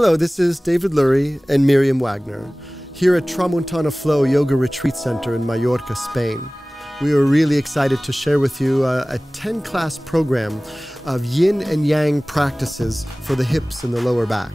Hello, this is David Lurey and Miriam Wagner here at Tramuntana Flow Yoga Retreat Center in Mallorca, Spain. We are really excited to share with you uh, a, a 10 class program of yin and yang practices for the hips and the lower back.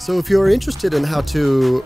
So, if you're interested in how to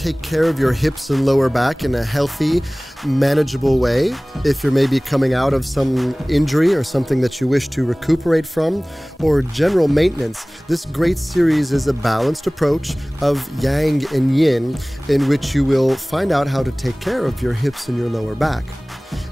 take care of your hips and lower back in a healthy, manageable way. If you're maybe coming out of some injury or something that you wish to recuperate from, or general maintenance, this great series is a balanced approach of yang and yin in which you will find out how to take care of your hips and your lower back.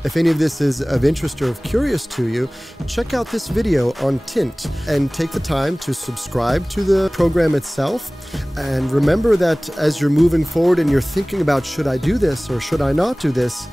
If any of this is of interest or of curious to you, check out this video on tint and take the time to subscribe to the program itself. And remember that as you're moving forward and you're thinking about should I do this or should I not do this,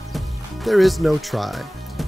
there is no try.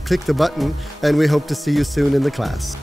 Click the button, and we hope to see you soon in the class.